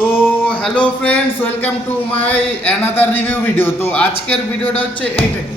তো hello friends welcome to my another review video তো আজকের ভিডিওটা হচ্ছে এইটা কি?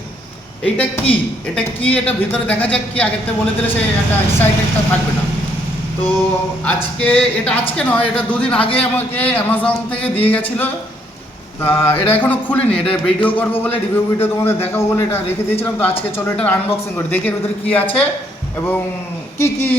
এইটা কি? এটা কি? এটা ভিতরে দেখা যাক কি আগের থেকে বলে দিলে সে একটা এক্সাইটেডটা থাকবে না। তো আজকে, এটা আজকে নয়, এটা দুদিন আগে আমাকে অ্যামাজন থেকে দিয়ে গেছিল। তা এটা এখনও খুলিনি, এটা ভিডিও করব বলে রিভিউ ভিডিও তোমাদের দেখাবো বলে এটা রেখে দিয়েছিলাম। তো আজকে চলো এটা আনবক্সিং করি, দেখি এর ভিতরে কি আছে এবং কি কি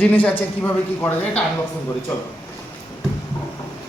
জিনিস আছে, কীভাবে কি করা যায়, এটা আনবক্সিং করি, চলো।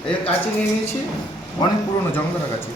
এই কাঁচি নিয়ে নিয়েছি, অনেক পুরনো জঙ্গলের কাছে।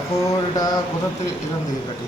এখন এটা কোথার থেকে, এখান থেকে কাটি?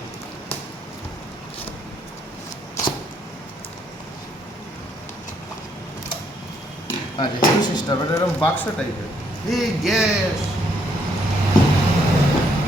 আচ্ছা হেভি সিস্টেম এটা এরকম বাক্স টাইপের এই গ্যাস!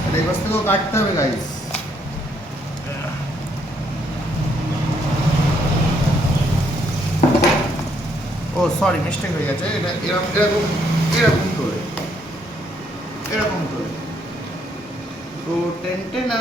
এটা এই থেকেও কাটতে হবে গাইস ও সরি মিস্টেক হয়ে গেছে। এটা এরকম এরকম এরকম করে। এরকম করে। তো টেনটে না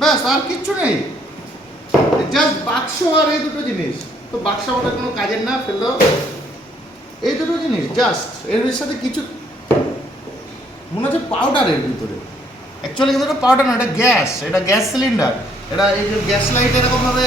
ব্যাস, আর কিচ্ছু নেই। জাস্ট বাক্স আর এই দুটো জিনিস। তো বাক্স আমাদের কোনো কাজের না ফেলল এই দুটো জিনিস, জাস্ট। এর সাথে কিছু মনে হচ্ছে পাউডার এর ভিতরে। অ্যাকচুয়ালি কিন্তু এটা পাউডার না, এটা গ্যাস। এটা গ্যাস সিলিন্ডার এটা এই যে গ্যাস লাইট এরকমভাবে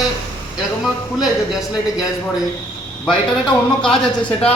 এরকমভাবে খুলে যে গ্যাস লাইটে গ্যাস ভরে। বা এটার একটা অন্য কাজ আছে, সেটা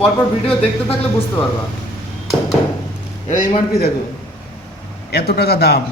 পরপর ভিডিও দেখতে থাকলে বুঝতে পারবা। এটা এমআরপি দেখো, এত টাকা দাম,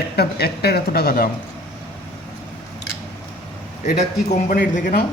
একটা, একটার এত টাকা দাম। এটা কি কোম্পানির দেখে নাও।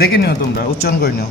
দেখে নিও তোমরা, উচ্চারণ করে নিও।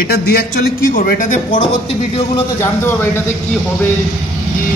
এটা দিয়ে অ্যাকচুয়ালি কি করবে? এটা দিয়ে পরবর্তী ভিডিওগুলোতে জানতে পারবে এটাতে কি হবে কি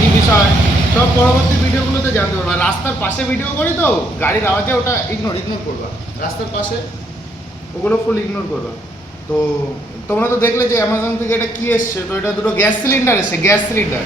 কি বিষয়। সব পরবর্তী ভিডিওগুলোতে জানতে পারবে। রাস্তার পাশে ভিডিও করি তো, গাড়ির আওয়াজে ওটা ইগনোর ইগনোর করবা। রাস্তার পাশে ওগুলো ফুল ইগনোর করবা। তো তোমরা তো দেখলে যে অ্যামাজন থেকে এটা কি এসছে? তো এটা দুটো গ্যাস সিলিন্ডার এসছে, গ্যাস সিলিন্ডার।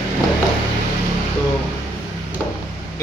তো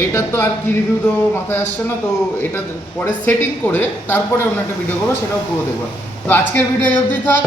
এটা তো আর কি রিভিউ তো মাথায় আসছে না, তো এটা পরে সেটিং করে তারপরে অন্য একটা ভিডিও করব, সেটাও পুরো দেখব। তো আজকের ভিডিও অবধি থাক।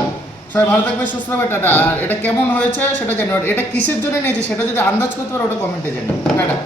সবাই ভালো থাকবে সুস্থ থাকবে টাটা। আর এটা কেমন হয়েছে সেটা জানি এটা কিসের জন্য নিয়েছে সেটা যদি আন্দাজ করতে পারো, ওটা কমেন্টে জানি টাটা।